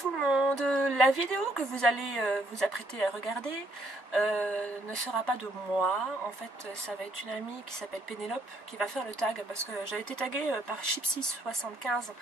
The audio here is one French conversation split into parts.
tout le monde, la vidéo que vous allez euh, vous apprêter à regarder euh, ne sera pas de moi, en fait ça va être une amie qui s'appelle Pénélope qui va faire le tag parce que j'ai été taguée euh, par Chipsy75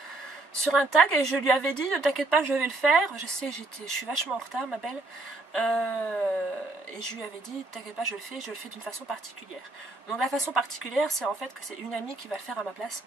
sur un tag et je lui avais dit ne t'inquiète pas je vais le faire, je sais je suis vachement en retard ma belle. Et je lui avais dit t'inquiète pas je le fais, je le fais d'une façon particulière. Donc la façon particulière c'est en fait que c'est une amie qui va le faire à ma place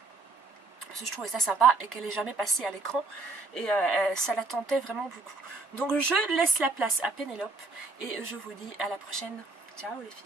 parce que je trouvais ça sympa et qu'elle n'est jamais passée à l'écran et euh, ça la tentait vraiment beaucoup. Donc je laisse la place à Pénélope et je vous dis à la prochaine. Ciao les filles.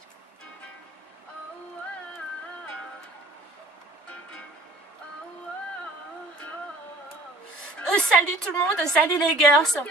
Euh, salut tout le monde, salut les girls,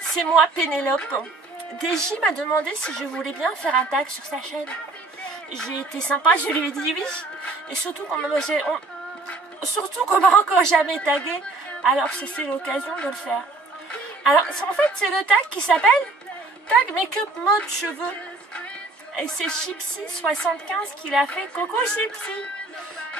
c'est moi Pénélope. DJ m'a demandé si je voulais bien faire un tag sur sa chaîne. J'ai été sympa, je lui ai dit oui. Et surtout quand j'ai surtout qu'on m'a encore jamais tagué, alors c'est l'occasion de le faire. Alors en fait c'est le tag qui s'appelle Tag Makeup Mode Cheveux. Et c'est Chipsy75 qui l'a fait. Coco Chipsy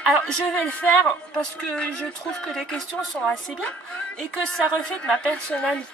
Alors je vais le faire parce que je trouve que les questions sont assez bien et que ça reflète ma personnalité.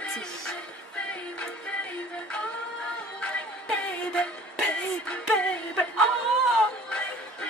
Oh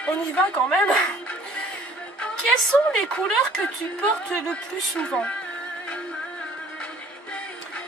On y va quand même quelles sont les couleurs que tu portes le plus souvent?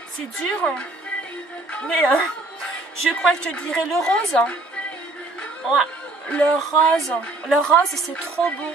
C'est dur, hein. mais euh, je crois que je dirais le rose. le rose, le rose c'est trop beau.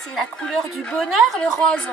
C'est la couleur du bonheur, le rose.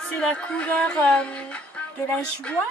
C'est la couleur euh, de la joie.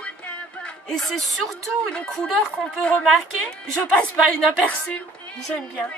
Et c'est surtout une couleur qu'on peut remarquer. Je passe pas inaperçue. J'aime bien.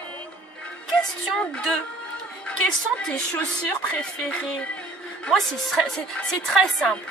Question 2. Quelles sont tes chaussures préférées Moi, c'est très simple.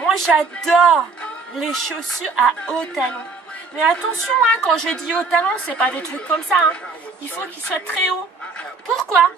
Moi, j'adore les chaussures à haut talon. Mais attention, hein, quand je dis haut talon, c'est pas des trucs comme ça. Hein. Il faut qu'ils soient très hauts. Pourquoi?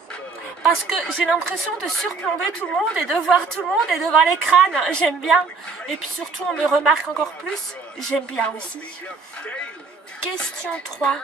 Parce que j'ai l'impression de surplomber tout le monde et de voir tout le monde et de voir les crânes. J'aime bien. Et puis surtout, on me remarque encore plus. J'aime bien aussi. Question 3.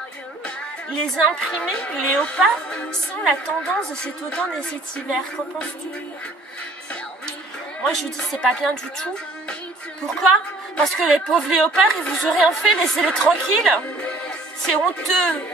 Les imprimés léopards sont la tendance de cet automne et cet hiver. Qu'en penses-tu? Moi, je dis c'est pas bien du tout. Pourquoi? Parce que les pauvres léopards, ils vous ont rien fait, laissez-les tranquilles. C'est honteux.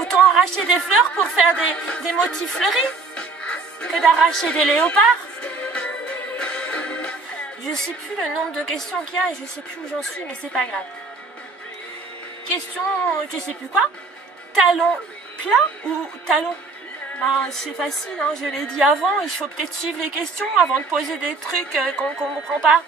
Autant arracher des fleurs pour faire des, des motifs fleuris que d'arracher des léopards. Je sais plus le nombre de questions qu'il y a et je sais plus où j'en suis, mais c'est pas grave. Question, je sais plus quoi talon plat ou talon? Ben, C'est facile, hein, je l'ai dit avant, il faut peut-être suivre les questions avant de poser des trucs euh, qu'on ne comprend pas.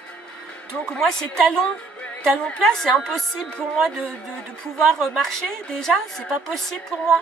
Donc moi c'est talon, talon plat, c'est impossible pour moi de, pouvoir euh, marcher déjà, c'est pas possible pour moi.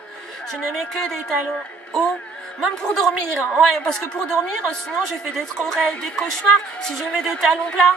Je ne mets que des talons hauts, même pour dormir, hein. parce que pour dormir, sinon je fais des, des cauchemars si je mets des talons plats.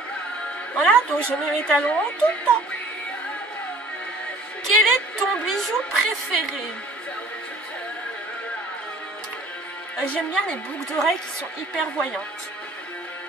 Voilà, donc je mets mes talons hauts tout le temps. Quel est ton bijou préféré? Euh, J'aime bien les boucles d'oreilles qui sont hyper voyantes.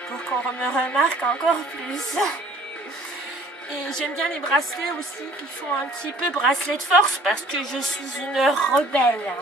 Pour qu'on me remarque encore plus. Et j'aime bien les bracelets aussi qui font un petit peu bracelet de force parce que je suis une rebelle.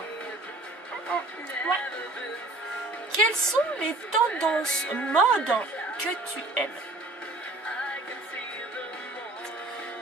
Quelles sont les tendances mode que tu aimes?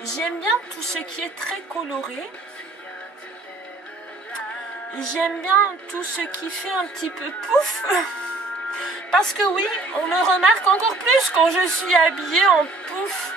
J'aime bien tout ce qui est très coloré. J'aime bien tout ce qui fait un petit peu pouf. Parce que oui, on me remarque encore plus quand je suis habillée en pouf.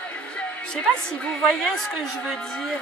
Je sais pas si vous voyez ce que je veux dire.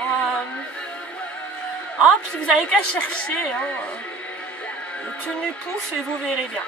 Euh... Oh, puis vous avez qu'à chercher. Hein. Tenue pouf et vous verrez bien.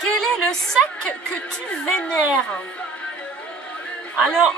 Quel est le sac que tu vénères? Alors,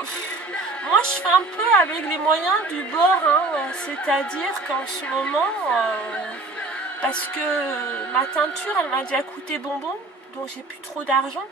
moi je fais un peu avec les moyens du bord, hein, c'est-à-dire qu'en ce moment, euh, parce que ma teinture elle m'a déjà coûté bonbon, donc j'ai plus trop d'argent,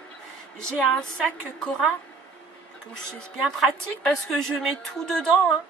j'ai un sac Cora, que c'est bien pratique parce que je mets tout dedans, hein.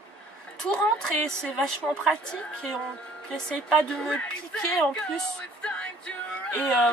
tout rentre et c'est vachement pratique et on n'essaye pas de me piquer en plus. Et, euh,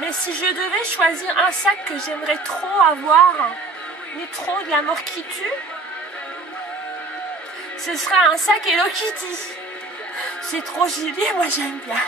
mais si je devais choisir un sac que j'aimerais trop avoir, ni trop de la mort qui tue, ce sera un sac Hello Kitty. C'est trop gilet, moi j'aime bien.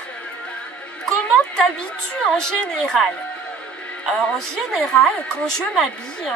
Comment t'habilles-tu en général? Alors, en général, quand je m'habille,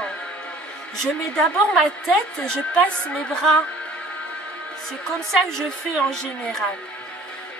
je mets d'abord ma tête je passe mes bras. C'est comme ça que je fais en général.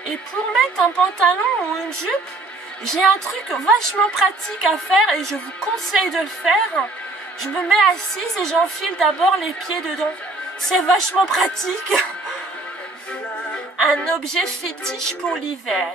Et pour mettre un pantalon ou une jupe, j'ai un truc vachement pratique à faire et je vous conseille de le faire. Je me mets assise et j'enfile d'abord les pieds dedans. C'est vachement pratique. Un objet fétiche pour l'hiver.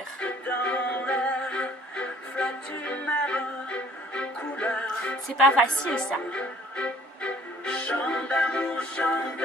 C'est pas facile ça.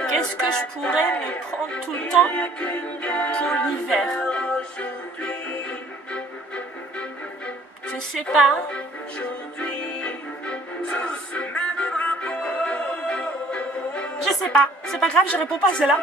Qu'est-ce que je pourrais me prendre tout le temps pour l'hiver? Je sais pas. Pas. C'est pas grave, je réponds pas à cela.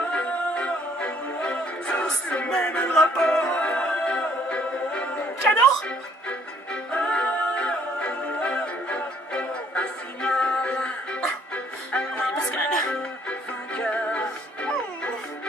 J'adore.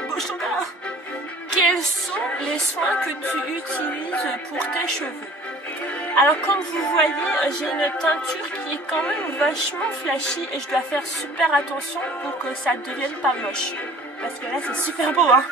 Beau standard. Quels sont les soins que tu utilises pour tes cheveux? Alors comme vous voyez, j'ai une teinture est quand même vachement flashy et je dois faire super attention pour que ça ne devienne pas moche. Parce que là c'est super beau hein.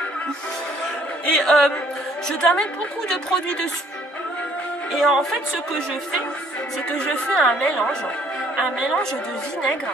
Et euh, je dois mettre beaucoup de produits dessus. Et en fait ce que je fais, c'est que je fais un mélange. Un mélange de vinaigre,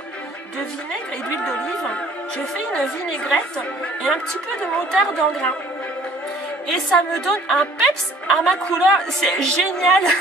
de vinaigre et d'huile d'olive. Je fais une vinaigrette et un petit peu de moutarde en. Et ça me donne un peps à ma couleur. C'est génial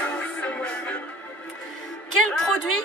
Quel produit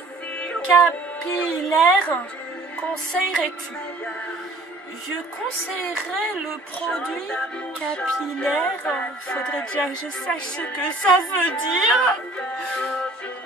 capillaire conseillerais-tu? Je conseillerais le produit capillaire. Il faudrait déjà que je sache ce que ça veut dire.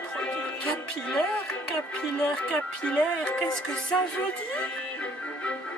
Produit capillaire, capillaire, capillaire. Qu'est-ce que ça veut dire?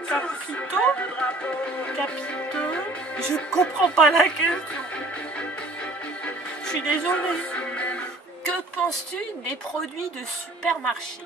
Capitaux Capitaux Je comprends pas la question. Je suis désolée. Que penses-tu des produits de supermarché?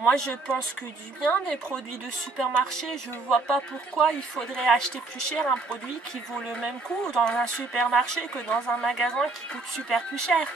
Moi, je pense que du bien des produits de supermarché. Je ne vois pas pourquoi il faudrait acheter plus cher un produit qui vaut le même coût dans un supermarché que dans un magasin qui coûte super plus cher.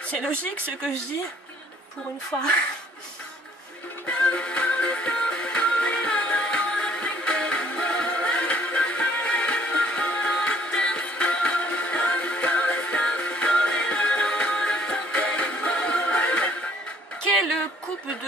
C'est logique ce que je dis, pour une fois.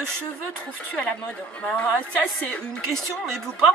cheveux trouves-tu à la mode bah, Ça, c'est une question, mais vous pas.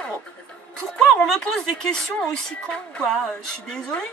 Pourquoi on me pose des questions aussi cons, quoi Je suis désolée.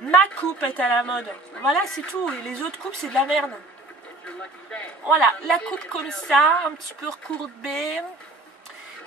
Ma coupe est à la mode. Voilà, c'est tout. Et les autres coupes, c'est de la merde. Voilà, la coupe comme ça, un petit peu recourbée,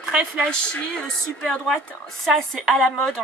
très flashy, euh, super droite. Ça, c'est à la mode.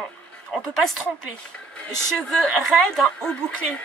On, peut pas se tromper. Cheveux raides ou bouclés.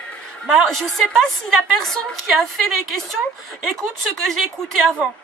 Bah, je sais pas si la personne qui a fait les questions écoute ce que j'ai écouté avant.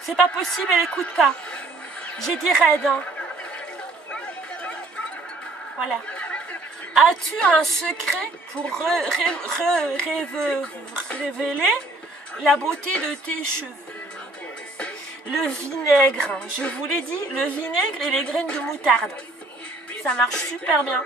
C'est pas possible, elle écoute pas. J'ai dit raide. Hein. Voilà. As-tu un secret pour révéler la beauté de tes cheveux? Le vinaigre, je vous l'ai dit, le vinaigre et les graines de moutarde. Ça marche super bien.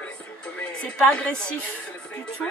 C'est pas agressif du tout.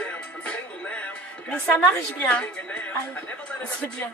Mais ça marche bien. Ah, c'est bien.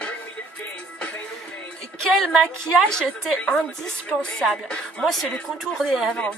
Quel maquillage était indispensable Moi, c'est le contour des lèvres.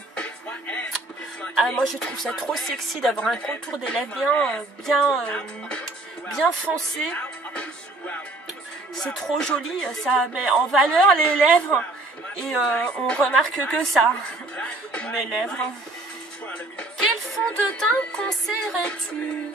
Ah, moi, je trouve ça trop sexy d'avoir un contour des lèvres bien, euh, bien, euh, bien foncé. C'est trop joli, ça met en valeur les lèvres et euh, on remarque que ça. Mes lèvres. Quel fond de teint conseillerais-tu?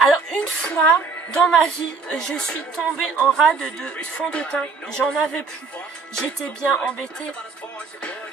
Alors une fois dans ma vie, je suis tombée en rade de fond de teint. J'en avais plus. J'étais bien embêtée.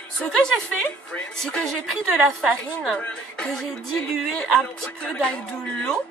Ce que j'ai fait, c'est que j'ai pris de la farine, que j'ai dilué un petit peu avec de l'eau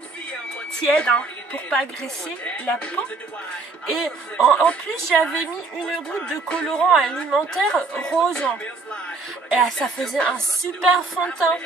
tiède hein, pour pas graisser la peau. Et en, plus, j'avais mis une goutte de colorant alimentaire rose. Et ça faisait un super fond de teint.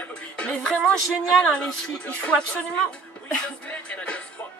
Mais vraiment génial, hein, les filles. Il faut absolument...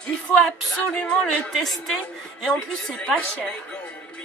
Il faut absolument le tester. Et en plus, c'est pas cher.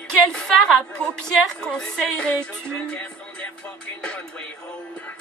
Quel phare à paupières conseillerais-tu?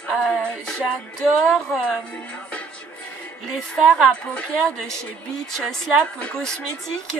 Euh, J'adore... Euh, les fards à paupières de chez Beach Slap Cosmétiques.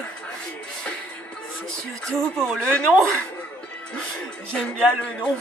C'est surtout pour le nom. J'aime bien le nom.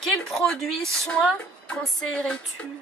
Quel produit soin conseillerais-tu?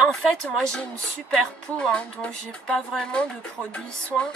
En fait, moi j'ai une super peau, hein, donc j'ai pas vraiment de produits soins.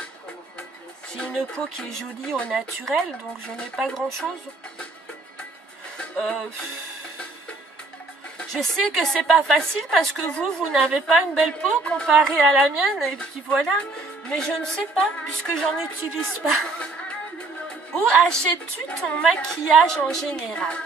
J'ai une peau qui est jolie au naturel, donc je n'ai pas grand chose. Euh, je sais que c'est pas facile parce que vous, vous n'avez pas une belle peau comparée à la mienne, et puis voilà. Mais je ne sais pas, puisque j'en utilise pas. Où achètes-tu ton maquillage en général?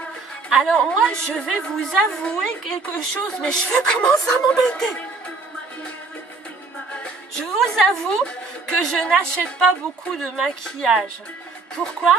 Alors moi, je vais vous avouer quelque chose, mais je vais commencer à m'embêter. Je vous avoue que je n'achète pas beaucoup de maquillage. Pourquoi?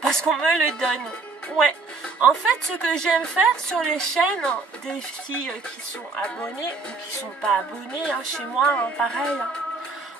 Parce qu'on me le donne. Ouais. En fait, ce que j'aime faire sur les chaînes des filles qui sont abonnées ou qui sont pas abonnées, hein, chez moi, hein, pareil. Hein,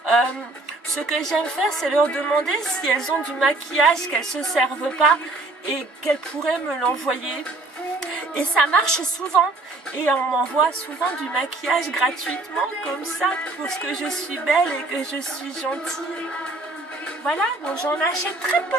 euh, ce que j'aime faire, c'est leur demander si elles ont du maquillage qu'elles se servent pas et qu'elles pourraient me l'envoyer. Et ça marche souvent. Et on m'envoie souvent du maquillage gratuitement, comme ça, parce que je suis belle et que je suis gentille. Voilà, donc j'en achète très peu.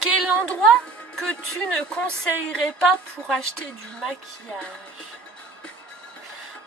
Quel endroit que tu ne conseillerais pas pour acheter du maquillage?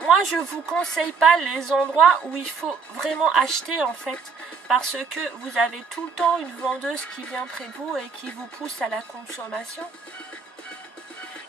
Moi, je vous conseille pas les endroits où il faut vraiment acheter en fait, parce que vous avez tout le temps une vendeuse qui vient près de vous et qui vous pousse à la consommation.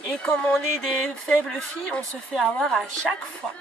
Et comme on est des faibles filles, on se fait avoir à chaque fois.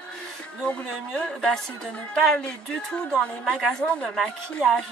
Donc le mieux, bah, c'est de ne pas aller du tout dans les magasins de maquillage.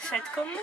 Faites comme moi.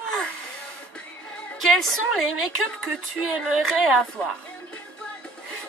Quels sont les make-up que tu aimerais avoir?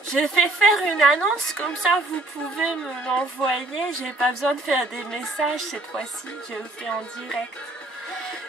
Je vais faire une annonce, comme ça vous pouvez me l'envoyer. J'ai pas besoin de faire des messages cette fois-ci, je le fais en direct.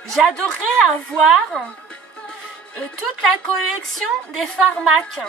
J'adorerais avoir euh, toute la collection des pharmaques.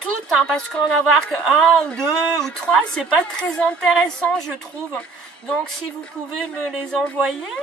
Toutes, hein, parce qu'en avoir que un, deux ou trois, c'est pas très intéressant, je trouve. Donc si vous pouvez me les envoyer,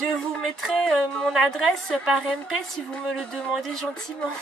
je vous mettrai euh, mon adresse par MP si vous me le demandez gentiment.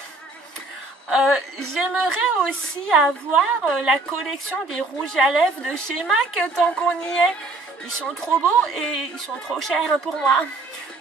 Euh, j'aimerais aussi avoir euh, la collection des rouges à lèvres de chez MAC tant qu'on y est. Ils sont trop beaux et ils sont trop chers pour moi.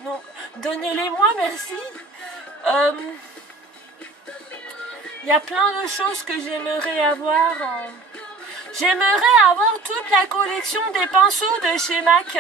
Donc donnez-les moi, merci. Il y a plein de choses que j'aimerais avoir. J'aimerais avoir toute la collection des pinceaux de chez MAC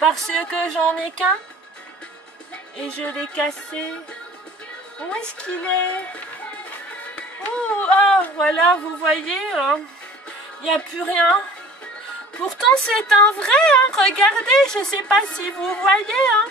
parce que j'en ai qu'un et je l'ai cassé. Où est-ce qu'il est, Ah, voilà, vous voyez, hein. il n'y a plus rien. Pourtant, c'est un vrai, hein. regardez, je ne sais pas si vous voyez. Hein.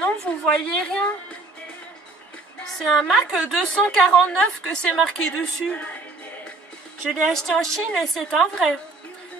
Non, vous voyez rien. C'est un Mac 249 que c'est marqué dessus. Je l'ai acheté en Chine et c'est un vrai.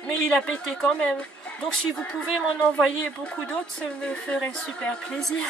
Mais il a pété quand même. Donc si vous pouvez m'en envoyer beaucoup d'autres, ça me ferait super plaisir.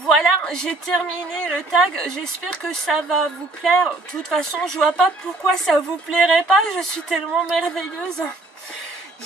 Voilà, j'ai terminé le tag. J'espère que ça va vous plaire. De toute façon, je vois pas pourquoi ça vous plairait pas. Je suis tellement merveilleuse.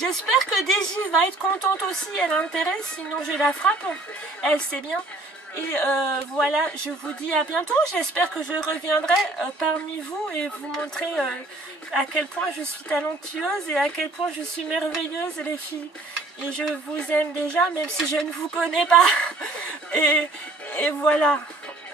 J'espère que Daisy va être contente aussi. Elle intéresse, sinon je la frappe. Elle sait bien. Et euh, voilà, je vous dis à bientôt. J'espère que je reviendrai euh, parmi vous et vous montrer euh, à quel point je suis talentueuse et à quel point je suis merveilleuse, les filles. Et je vous aime déjà, même si je ne vous connais pas. Et, et voilà.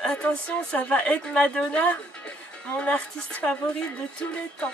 Attention, ça va être Madonna, mon artiste favorite de tous les temps.